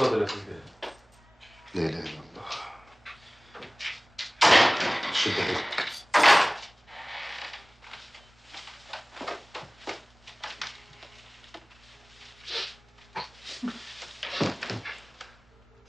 اتفضل يا فندم لا إله إلا الله. شد حيلك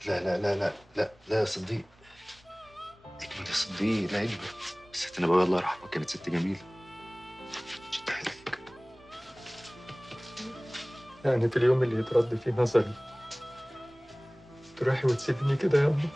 لا لا لا لا لا لا يا صديق. اجمل يا صديق لا اجمل ست نبوي الله يرحمها كانت ست جميلة. شد حيلك يعني في اليوم اللي يترد فيه نظري. تروحي وتسيبني كده يا أمه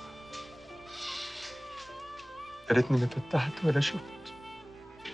يا ريتني ما فتحت ولا شفت.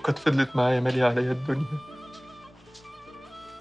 وكانت فضلت معايا مالية عليا الدنيا.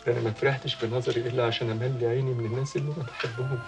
ده أنا ما فرحتش بنظري إلا عشان أملي عيني من الناس اللي أنا بحبهم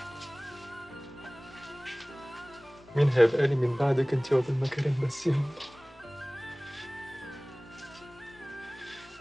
مين هيبقى لي من بعدك أنت وأبو المكارم بس؟ يا أمه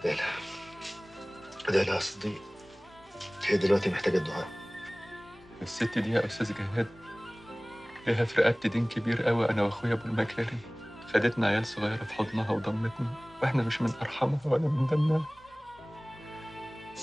لا لا لا لا يا صديق هي دلوقتي محتاجة الدعاء. الست دي يا أستاذ جهاد ليها في رقبتي دين كبير قوي أنا وأخويا أبو المكارم. خدتنا عيال صغيرة في حضنها وضمتنا وإحنا مش من أرحمها ولا من دمها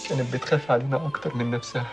كانت بتخاف علينا أكتر من نفسها.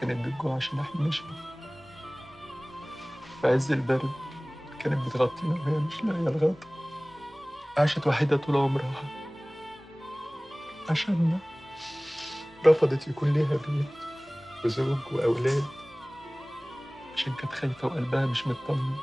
كانت بتجوع عشان إحنا نشرب في عز البرد كانت بتغطينا وهي مش لاقية الغطا عاشت وحيدة طول عمرها. عشاننا رفضت يكون ليها بيت. وزوج وأولاد عشان كانت خايفة وقلبها مش مطمن.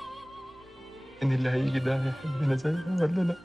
إن اللي هيجي ده هيحبنا زيها ولا لأ.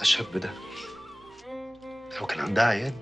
الشاب ده؟ لو كان عندها عيال؟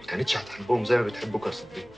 ما كانتش هتحبهم زي ما بتحبك يا صديق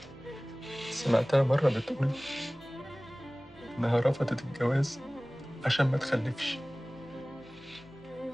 سمعتها مرة بتقول إنها رفضت الجواز عشان ما تخلفش.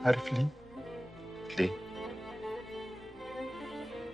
عارف ليه؟ ليه؟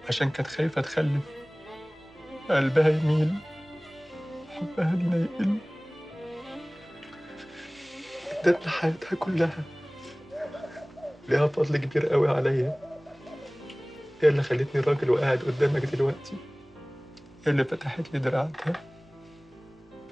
عشان كانت خايفة تخلف. قلبها يميل حبها لينا يقل. ادتنا حياتها كلها. ليها فضل كبير قوي عليا. هي اللي خلتني راجل وقاعد قدامك دلوقتي. هي اللي فتحت لي دراعتها.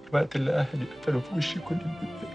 في الوقت اللي أهلي قتلوا في وشي كل البيت.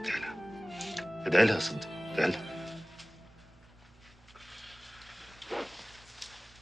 ادعي لها. ادعي لها يا صديق ادعي لها.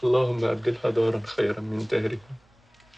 اللهم أبدلها دارا خيرا من دارها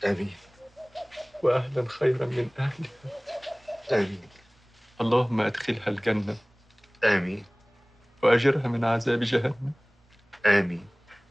آمين. وأهلا خيرا من أهلها. آمين. اللهم أدخلها الجنة. آمين. وأجرها من عذاب جهنم. آمين.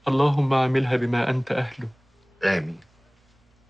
اللهم عاملها بما أنت أهله. آمين.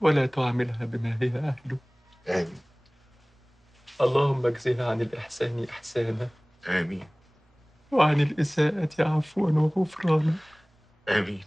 ولا تعاملها بما هي أهله. آمين. اللهم اجزها عن الإحسان إحسانا. آمين. وعن الإساءة عفوا وغفرانا. آمين.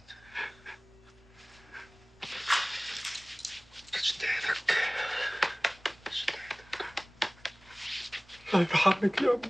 شد حيلك الله يرحمك يا أم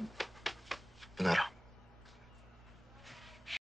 ربنا يرحمه